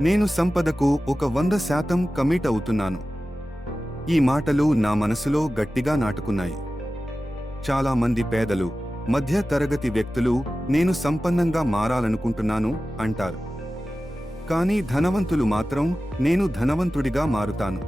నేను సంపదకు ఒక వంద శాతం కమిట్ అవుతున్నాను. ఈ మాటలు నా మనసులో గట్టిగా నాటుకున్నాయి. చాలా మంది పేదలు మధ్య తరగతి వ్యక్తులు నేను సంపన్నంగా మారాలనుకుంటున్నాను అంటారు. కానీ ధనవంతులు మాత్రం నేను ధనవంతుడిగా మారుతాను.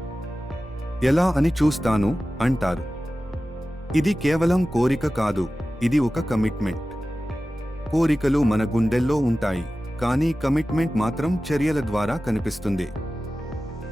ఎలా అని చూస్తాను అంటారు. ఇది కేవలం కోరిక కాదు ఇది ఒక కమిట్మెంట్. కోరికలు మన గుండెల్లో ఉంటాయి. కానీ కమిట్మెంట్ మాత్రం చర్యల ద్వారా కనిపిస్తుంది.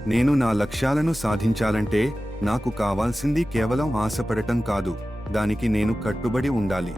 నేను నా లక్ష్యాలను సాధించాలంటే నాకు కావాల్సింది కేవలం ఆశపడటం కాదు దానికి నేను కట్టుబడి ఉండాలి.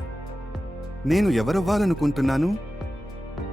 నేను ఎవరవ్వాలనుకుంటున్నాను?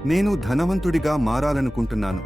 నేను ధనవంతుడిగా మారాలనుకుంటున్నాను.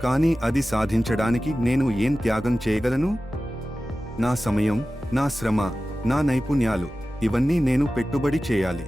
కానీ అది సాధించడానికి నేను ఏం త్యాగం చేయగలను? నా సమయం నా శ్రమ నా నైపుణ్యాలు ఇవన్నీ నేను పెట్టుబడి చేయాలి.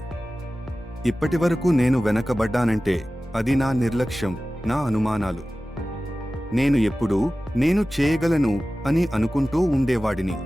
ఇప్పటివరకు నేను వెనకబడ్డానంటే అది నా నిర్లక్ష్యం నా అనుమానాలు. నేను ఎప్పుడూ నేను చేయగలను అని అనుకుంటూ ఉండేవాడిని.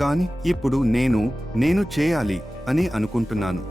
కాని ఇప్పుడు నేను నేను చేయాలి అని అనుకుంటున్నాను.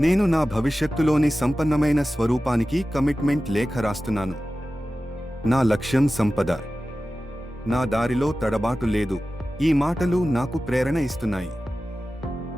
నేను నా భవిష్యత్తులోని సంపన్నమైన స్వరూపానికి కమిట్మెంట్ లేఖ రాస్తున్నాను. నా లక్ష్యం సంపద. నా దారిలో తడబాటు లేదు. ఈ మాటలు నాకు ప్రేరణ ఇస్తున్నాయి.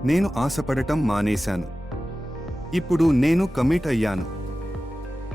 నేను ఆశపడటం మానేశాను. ఇప్పుడు నేను కమిట్ అయ్యాను.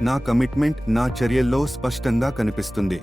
నా కమిట్మెంట్ నా చర్యల్లో స్పష్టంగా కనిపిస్తుంది.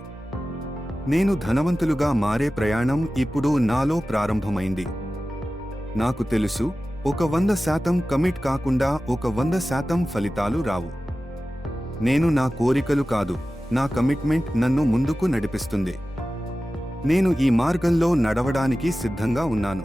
నేను ధనవంతులుగా మారే ప్రయాణం ఇప్పుడు నాలో ప్రారంభమైంది. నాకు తెలుసు ఒక వంద శాతం కమిట్ కాకుండా ఒక వంద శాతం ఫలితాలు రావు. నేను నా కోరికలు కాదు నా కమిట్మెంట్ నన్ను ముందుకు నడిపిస్తుంది. నేను ఈ మార్గంలో నడవడానికి సిద్ధంగా ఉన్నాను.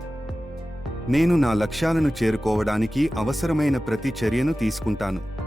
నేను నా లక్ష్యాలను చేరుకోవడానికి అవసరమైన ప్రతి చర్యను తీసుకుంటాను.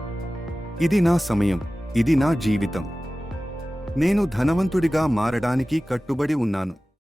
ఇది నా సమయం ఇది నా జీవితం. నేను ధనవంతుడిగా మారడానికి కట్టుబడి ఉన్నాను.